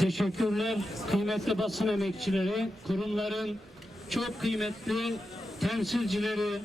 Teşekkürler kıymetli basın emekçileri, kurumların çok kıymetli temsilcileri,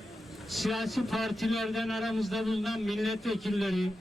siyasi partilerden aramızda bulunan milletvekilleri,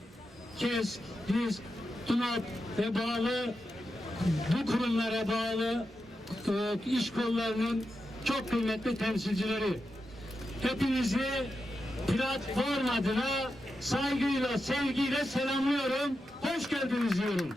KES, DİSK, TUNAP ve bağlı bu kurumlara bağlı e, iş kollarının çok kıymetli temsilcileri. Hepinizi platform adına saygıyla, sevgiyle selamlıyorum. Hoş geldiniz diyorum.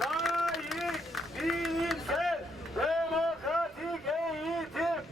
Layık, bilimsel, demokratik eğitim.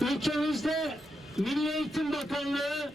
Ülkemizde Milli Eğitim Bakanlığı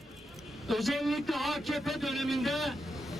özellikle AKP döneminde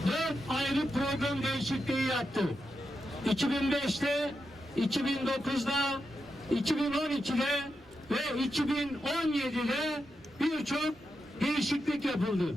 dört ayrı program değişikliği yaptı. 2005'te, 2009'da, 2012'de ve 2017'de birçok değişiklik yapıldı.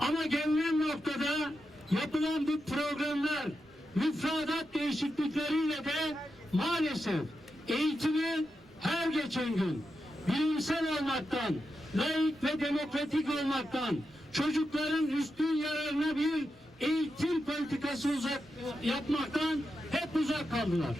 Ama gelinen noktada yapılan bu programlar müfredat değişiklikleriyle de maalesef eğitimi her geçen gün bilimsel olmaktan, layık ve demokratik olmaktan, çocukların üstün yararına bir eğitim politikası uzak yapmaktan hep uzak kaldılar.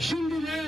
Şimdi de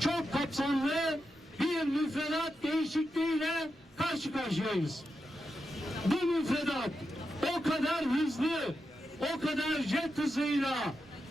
çok kapsamlı bir müfredat değişikliğiyle karşı karşıyayız. Bu müfredat o kadar hızlı, o kadar jet hızıyla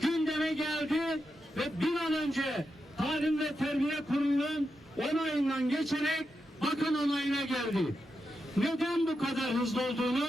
gündeme geldi ve bir an önce Talim ve Terbiye Kurulu'nun onayından geçerek bakan onayına geldi. Neden bu kadar hızlı olduğunu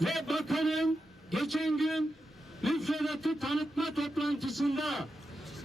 ve bakanın geçen gün müfredatı tanıtma toplantısında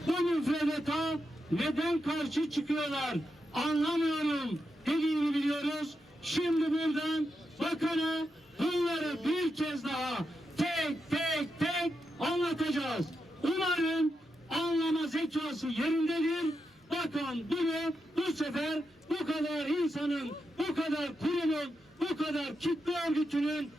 bu müfredata neden karşı çıkıyorlar anlamıyorum dediğini biliyoruz. Şimdi buradan bakana bunları bir kez daha tek tek tek anlatacağız. Umarım anlama zekası yerindedir. Bakan bunu bu sefer bu kadar insanın, bu kadar kurumun, bu kadar kitle örgütünün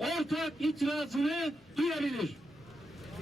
ortak itirazını duyabilir.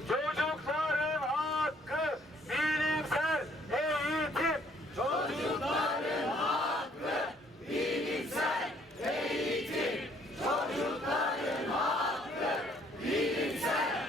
Çocukların hakkı, bilimsel eğitim. Çocukların hakkı, bilimsel eğitim. Çocukların hakkı, bilimsel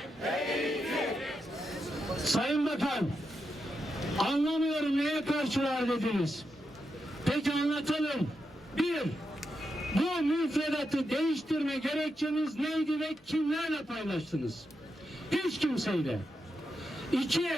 eğitim. Sayın Bakan, anlamıyorum neye karşılar dediniz. Peki anlatalım. Bu müfredatı değiştirme gerekçeniz neydi ve kimlerle paylaştınız? Hiç kimseyle. İki,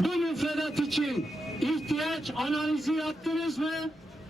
bu müfredat için ihtiyaç analizi yaptınız mı?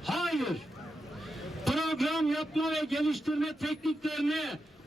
Hayır. Program yapma ve geliştirme tekniklerine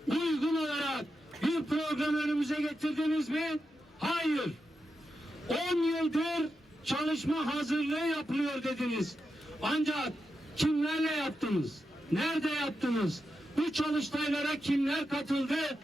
uygun olarak bir program önümüze getirdiniz mi? Hayır. 10 yıldır çalışma hazırlığı yapılıyor dediniz. Ancak kimlerle yaptınız? Nerede yaptınız? Bu çalıştaylara kimler katıldı?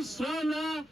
Israrla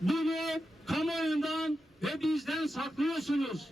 bunu kamuoyundan ve bizden saklıyorsunuz.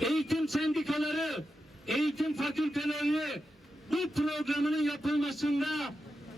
Eğitim sendikaları, eğitim fakülteleri bu programının yapılmasında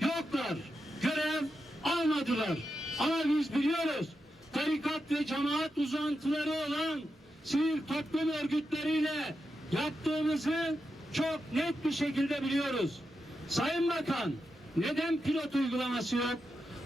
yoklar. Görev almadılar. Ama biz biliyoruz tarikat ve cemaat uzantıları olan sivil toplum örgütleriyle yaptığımızı çok net bir şekilde biliyoruz. Sayın Bakan, neden pilot uygulaması yok?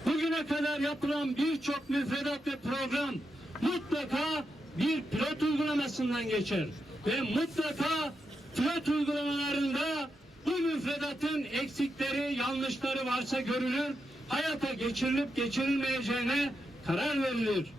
Bugüne kadar yapılan birçok müfredat ve program mutlaka bir pilot uygulamasından geçer. Ve mutlaka pilot uygulamalarında bu müfredatın eksikleri, yanlışları varsa görülür, hayata geçirilip geçirilmeyeceğine karar verilir.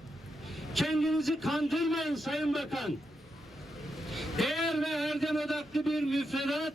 Kendinizi kandırmayın Sayın Bakan. Değer ve erdem odaklı bir müfredat,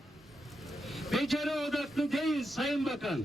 beceri odaklı değil Sayın Bakan.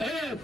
Evet,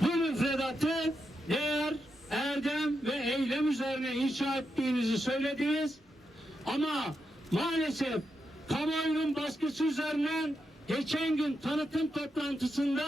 bu müfredatı değer, erdem ve eylem üzerine inşa ettiğinizi söylediniz. Ama maalesef kamuoyunun baskısı üzerinden geçen gün tanıtım toplantısında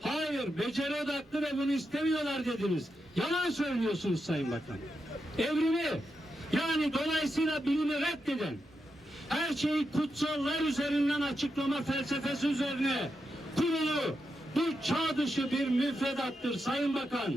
hayır beceri odaklı ve bunu istemiyorlar dediniz. Yalan söylüyorsunuz Sayın Bakan. Evrimi yani dolayısıyla bilimi reddeden her şeyi kutsallar üzerinden açıklama felsefesi üzerine kurulu bu çağ dışı bir müfredattır Sayın Bakan.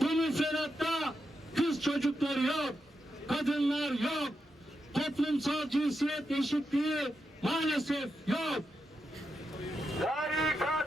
Bu müfredatta kız çocukları yok, kadınlar yok. Toplumsal cinsiyet eşitliği maalesef yok. Tarikata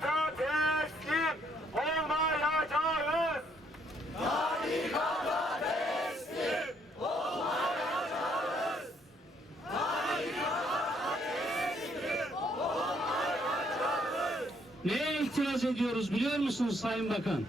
ediyoruz biliyor musunuz Sayın Bakan?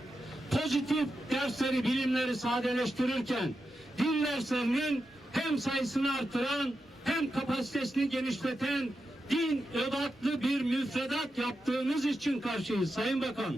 Pozitif dersleri, bilimleri sadeleştirirken dil derslerinin hem sayısını artıran hem kapasitesini genişleten din odaklı bir müfredat yaptığınız için karşıyız Sayın Bakan.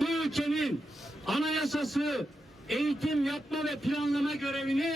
Bu ülkenin anayasası eğitim yapma ve planlama görevini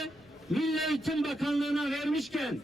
Milli Eğitim Bakanlığı'na vermişken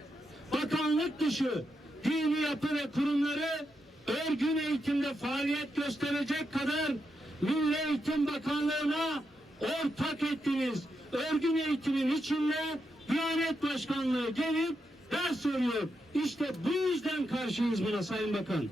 bakanlık dışı dini yapı ve kurumları örgün eğitimde faaliyet gösterecek kadar Milli Eğitim Bakanlığı'na ortak ettiniz. Örgün eğitimin içinde Diyanet Başkanlığı gelip ders veriyor. İşte bu yüzden karşıyız buna Sayın Bakan.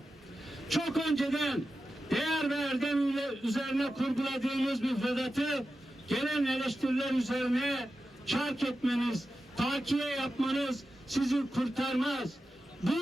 Çok önceden değer ve erdem üzerine kurguladığımız müfredatı gelen eleştiriler üzerine çark etmeniz, takiye yapmanız sizi kurtarmaz. Bu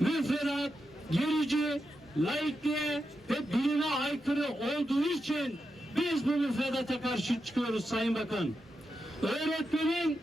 müfredat gerici, laikliğe ve bilime aykırı olduğu için biz bu müfredata karşı çıkıyoruz Sayın Bakan. Öğretmenin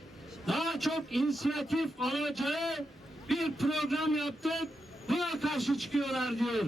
daha çok inisiyatif alacağı bir program yaptık, buna karşı çıkıyorlar diyor.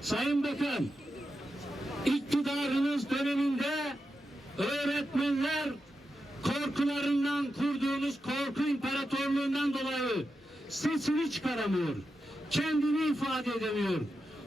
Sayın Bakan, iktidarınız döneminde öğretmenler korkularından kurduğunuz korku imparatorluğundan dolayı sesini çıkaramıyor. Kendini ifade edemiyor.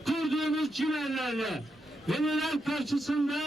Kurduğunuz cimerlerle veliler karşısında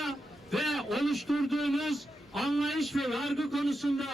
ve oluşturduğunuz anlayış ve yargı konusunda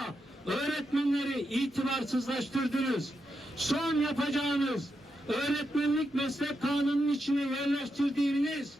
öğretmenleri itibarsızlaştırdınız. Son yapacağınız öğretmenlik meslek kanunun içine yerleştirdiğiniz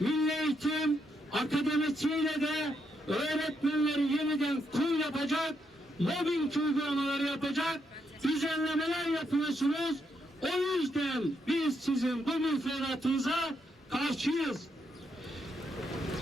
Milli Eğitim Akademisiyle de öğretmenleri yeniden kul yapacak, mobbing uygulamaları yapacak, düzenlemeler yapıyorsunuz. O yüzden biz sizin bu müfredatınıza karşıyız.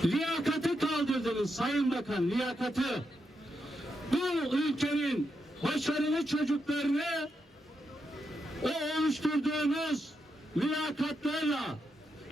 Liyakatı kaldırdınız Sayın Bakan, liyakatı. Bu ülkenin başarılı çocuklarını o oluşturduğunuz mülakatlarla,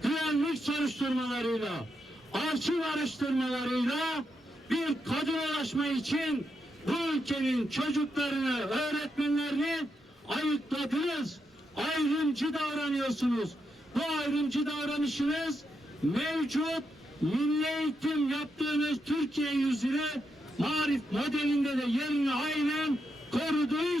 güvenlik soruşturmalarıyla, arşiv araştırmalarıyla bir kadrolaşma için bu ülkenin çocuklarını, öğretmenlerini ayıkladınız. Ayrımcı davranıyorsunuz. Bu ayrımcı davranışınız mevcut milli eğitim yaptığınız Türkiye yüzüne marif modelinde de yerini aynen koruduğu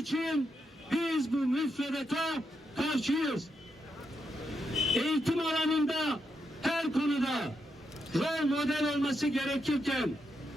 için biz bu müfredata karşıyız. Eğitim alanında her konuda rol model olması gerekirken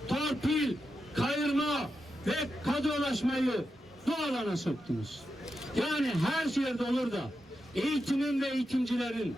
torpil, kayırma ve kadrolaşmayı bu alana soktunuz. Yani her yerde olur da eğitimin ve eğitimcilerin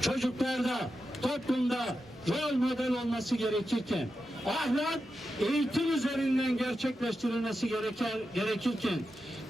çocuklarda, toplumda rol model olması gerekirken, ahlak eğitim üzerinden gerçekleştirilmesi gereken, gerekirken,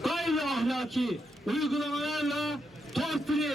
gayri ahlaki uygulamalarla torpili,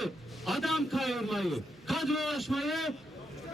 adam kayırmayı, kadrolaşmayı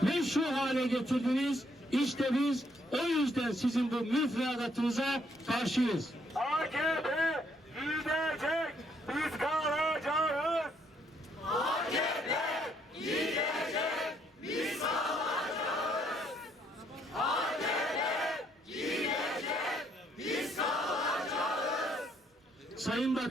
meşru hale getirdiniz. İşte biz o yüzden sizin bu müfredatınıza karşıyız. AKP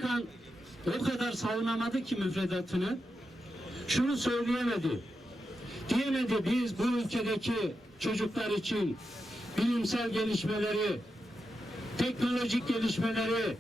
Bakan o kadar savunamadı ki müfredatını. Şunu söyleyemedi. Diyemedi biz bu ülkedeki çocuklar için bilimsel gelişmeleri, teknolojik gelişmeleri,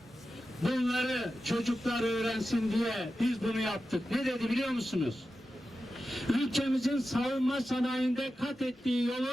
bunları çocuklar öğrensin diye biz bunu yaptık. Ne dedi biliyor musunuz? Ülkemizin savunma sanayinde kat ettiği yolu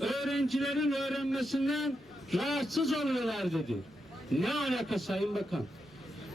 öğrencilerin öğrenmesinden rahatsız oluyorlar dedi. Ne alaka Sayın Bakan?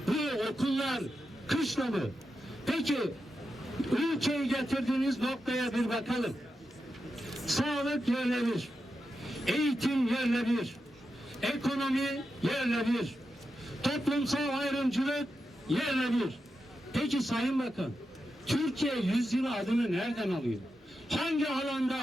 Bu okullar kışla mı? Peki ülkeyi getirdiğiniz noktaya bir bakalım. Sağlık yerle bir. Eğitim yerle bir. Ekonomi yerle bir. Toplumsal ayrımcılık yerle bir. Peki Sayın Bakan, Türkiye yüzyılı adını nereden alıyor? Hangi alanda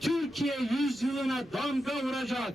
Türkiye yüzyılına damga vuracak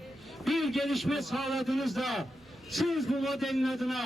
bir gelişme sağladınız da siz bu modelin adına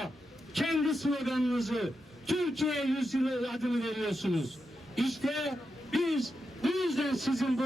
kendi sloganınızı Türkiye yüzyılı adını veriyorsunuz. İşte biz bu yüzden sizin bu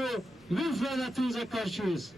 müfredatınıza karşıyız.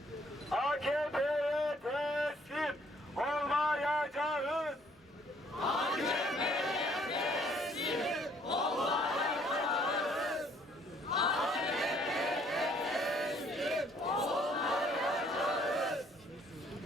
AKP'ye teslim olmayacağız.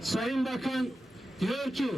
Sayın Bakan diyor ki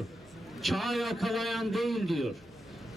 çağı yakalayan değil diyor.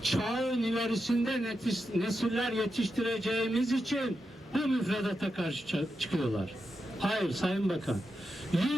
Çağın ilerisinde netis- nesiller yetiştireceğimiz için bu müfredata karşı çıkıyorlar. Hayır Sayın Bakan.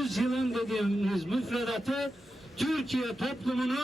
100 yılın dediğimiz müfredatı Türkiye toplumunu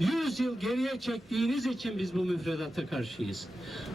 100 yıl geriye çektiğiniz için biz bu müfredata karşıyız.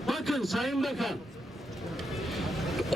Bakın Sayın Bakan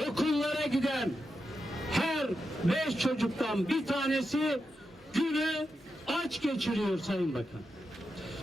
okullara giden her beş çocuktan bir tanesi günü aç geçiriyor Sayın Bakan.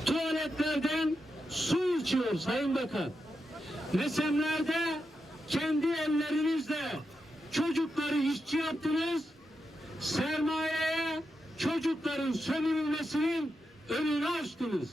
Tuvaletlerden su içiyor Sayın Bakan. Nesemlerde kendi ellerinizle çocukları işçi yaptınız. Sermayeye çocukların sömürülmesinin önünü açtınız.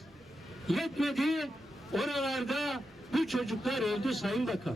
Yetmedi oralarda bu çocuklar öldü Sayın Bakan.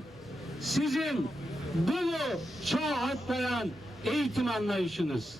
Sizin bu mu çağ atlayan eğitim anlayışınız?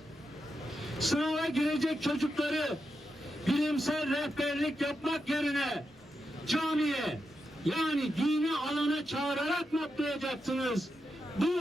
Sınava girecek çocukları bilimsel rehberlik yapmak yerine camiye yani dini alana çağırarak mı atlayacaksınız? Bu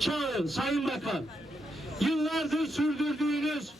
çağı Sayın Bakan yıllardır sürdürdüğünüz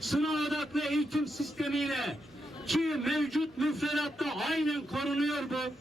sınav odaklı eğitim sistemiyle ki mevcut müfredatta aynen korunuyor bu.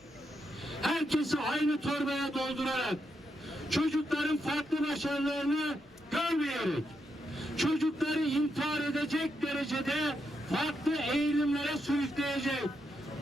Herkesi aynı torbaya doldurarak çocukların farklı başarılarını görmeyerek çocukları intihar edecek derecede farklı eğilimlere sürükleyecek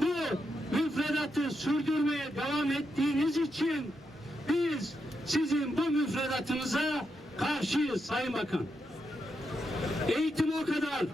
bu müfredatı sürdürmeye devam ettiğiniz için biz sizin bu müfredatınıza karşıyız Sayın Bakan. Eğitim o kadar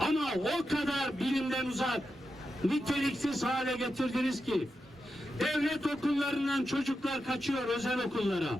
ama o kadar bilimden uzak, niteliksiz hale getirdiniz ki devlet okullarından çocuklar kaçıyor özel okullara.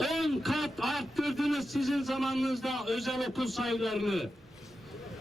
10 kat arttırdınız sizin zamanınızda özel okul sayılarını.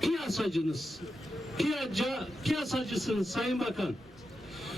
Piyasacınız, piyaca, piyasacısınız Sayın Bakan.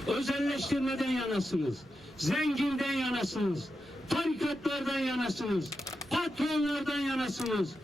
Özelleştirmeden yanasınız. Zenginden yanasınız. Tarikatlardan yanasınız. Patronlardan yanasınız.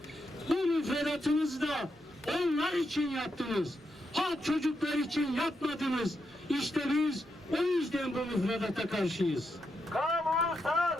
Bu müfredatınızı da onlar için yaptınız. Halk çocuklar için yapmadınız. İşte biz o yüzden bu müfredata karşıyız. Kamusal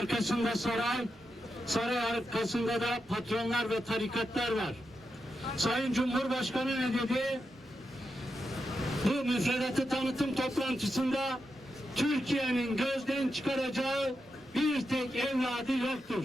Arkasında saray, saray arkasında da patronlar ve tarikatlar var. Sayın Cumhurbaşkanı ne dedi? Bu müfredatı tanıtım toplantısında Türkiye'nin gözden çıkaracağı bir tek evladı yoktur.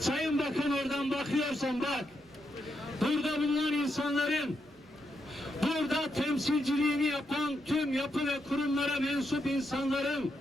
Sayın Bakan oradan bakıyorsan bak. Burada bulunan insanların Burada temsilciliğini yapan tüm yapı ve kurumlara mensup insanların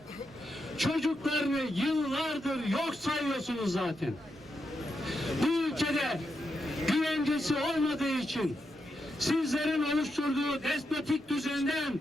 çocuklarını yıllardır yok sayıyorsunuz zaten. Bu ülkede güvencesi olmadığı için sizlerin oluşturduğu despotik düzenden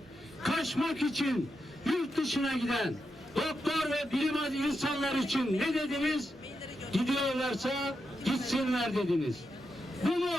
kaçmak için yurt dışına giden doktor ve bilim insanlar için ne dediniz? Gidiyorlarsa gitsinler dediniz. Bunu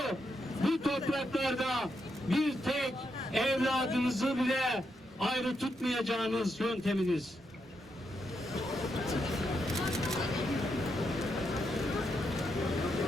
bu topraklarda bir tek evladınızı bile ayrı tutmayacağınız yönteminiz.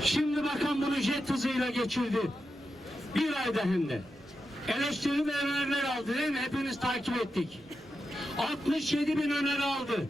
Şimdi bakan bunu jet hızıyla geçirdi. Bir ayda hem de. Eleştiri ve öneriler aldı değil mi? Hepiniz takip ettik. 67 bin öneri aldı.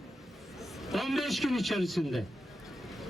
15 gün içerisinde.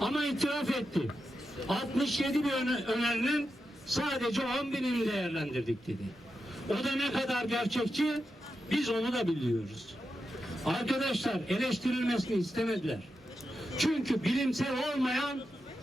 Ama itiraf etti. 67 bin öne- önerinin sadece 10 binini değerlendirdik dedi. O da ne kadar gerçekçi biz onu da biliyoruz. Arkadaşlar eleştirilmesini istemediler. Çünkü bilimsel olmayan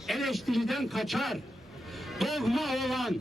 eleştiriden kaçar. Dogma olan,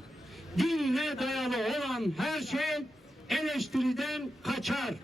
dinle dayalı olan her şey eleştiriden kaçar.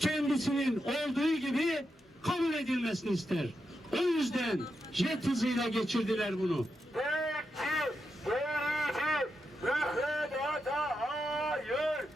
Kendisinin olduğu gibi kabul edilmesini ister. O yüzden jet hızıyla geçirdiler bunu. Bekçi, gerici, müfredata hayır.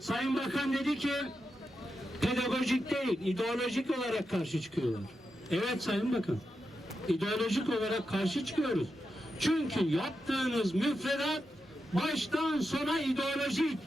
Sayın Ki pedagojik değil, ideolojik olarak karşı çıkıyorlar. Evet Sayın Bakan, ideolojik olarak karşı çıkıyoruz. Çünkü yaptığınız müfredat baştan sona ideolojik.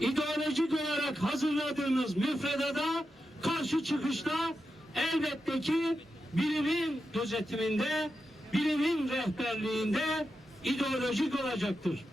İdeolojik olarak hazırladığınız müfredada karşı çıkışta elbette ki bilimin gözetiminde, bilimin rehberliğinde ideolojik olacaktır.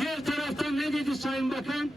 Diğer taraftan ne dedi Sayın Bakan?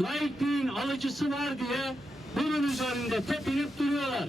Laikliğin alıcısı var diye bunun üzerinde tepinip duruyorlar.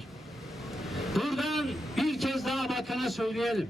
Buradan bir kez daha bakana söyleyelim.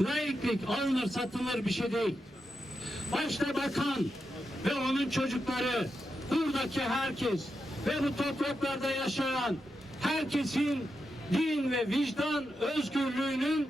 Laiklik alınır satılır bir şey değil. Başta bakan ve onun çocukları, buradaki herkes ve bu topraklarda yaşayan herkesin din ve vicdan özgürlüğünün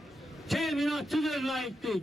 teminatıdır laiklik.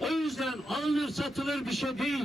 O yüzden alınır satılır bir şey değil.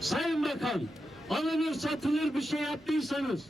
Sayın Bakan, alınır satılır bir şey yaptıysanız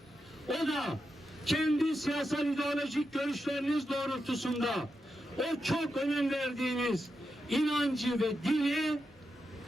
o da kendi siyasal ideolojik görüşleriniz doğrultusunda o çok önem verdiğiniz inancı ve dini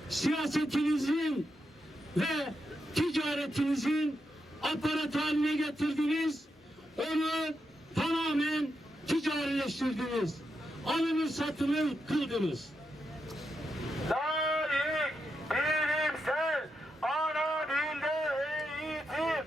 siyasetinizin ve ticaretinizin aparat haline getirdiniz. Onu tamamen ticarileştirdiniz. Alınır satılır kıldınız. Layık, bilimsel, ana dilde eğitim.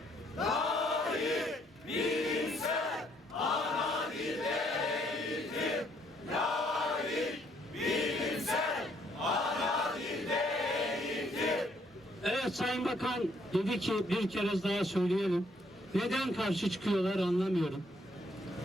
Evet Sayın Bakan dedi ki bir kere daha söyleyelim. Neden karşı çıkıyorlar anlamıyorum.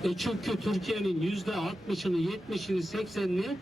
E çünkü Türkiye'nin yüzde altmışını, yetmişini, seksenini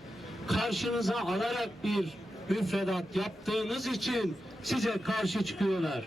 karşınıza alarak bir müfredat yaptığınız için size karşı çıkıyorlar.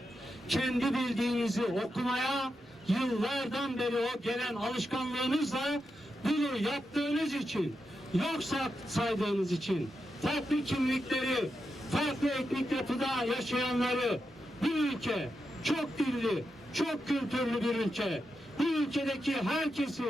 Kendi bildiğinizi okumaya yıllardan beri o gelen alışkanlığınızla bunu yaptığınız için, yoksa saydığınız için, farklı kimlikleri, farklı etnik yapıda yaşayanları bu ülke çok dilli, çok kültürlü bir ülke. Bu ülkedeki herkesi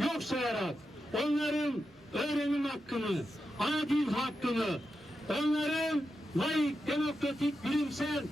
yok sayarak onların öğrenim hakkını, ana dil hakkını, onların layık, demokratik, bilimsel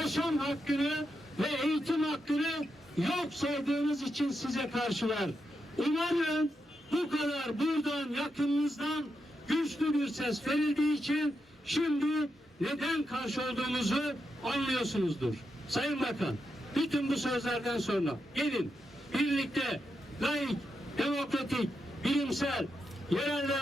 yaşam hakkını ve eğitim hakkını yok saydığınız için size karşılar. Umarım bu kadar buradan yakınınızdan güçlü bir ses verildiği için şimdi neden karşı olduğumuzu anlıyorsunuzdur. Sayın Bakan, bütün bu sözlerden sonra gelin birlikte layık, demokratik, bilimsel, yerel ve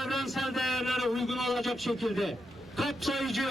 evrensel değerlere uygun olacak şekilde kapsayıcı,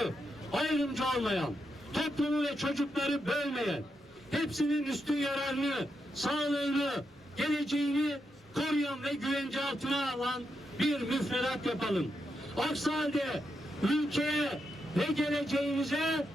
ayrımcı olmayan, toplumu ve çocukları bölmeyen, hepsinin üstün yararını, sağlığını, geleceğini koruyan ve güvence altına alan bir müfredat yapalım. Aksi halde ülkeye ve geleceğinize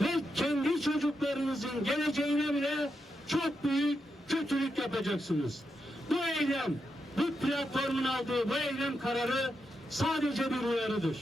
ve kendi çocuklarınızın geleceğine bile çok büyük kötülük yapacaksınız. Bu eylem, bu platformun aldığı bu eylem kararı sadece bir uyarıdır.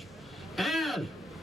Eğer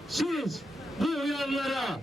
siz bu uyarılara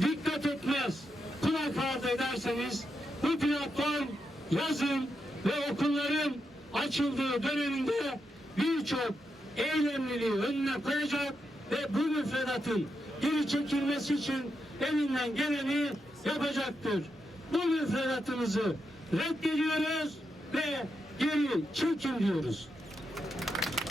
dikkat etmez, kulak ardı ederseniz bu platform yazın ve okulların açıldığı döneminde birçok eylemliliği önüne koyacak ve bu müfredatın geri çekilmesi için elinden geleni yapacaktır. Bu müfredatınızı reddediyoruz ve geri çekin diyoruz.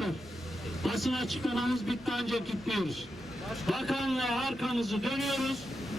Arkadaşlar, basın açıklamamız bitti ancak gitmiyoruz. Bakanlığa arkamızı dönüyoruz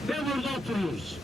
ve burada oturuyoruz.